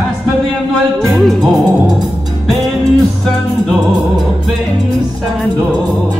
Estás perdiendo el tiempo pensando, pensando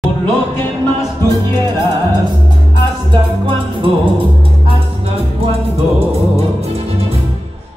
por lo que más tú quieras. ¿Hasta cuándo? ¿Hasta cuándo?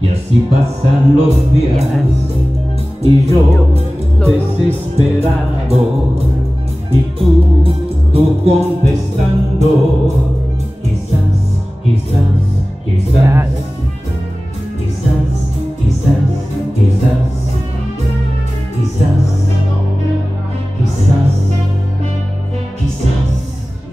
Y así pasan los días y yo desesperado y tú, tú contestando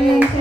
Thank you.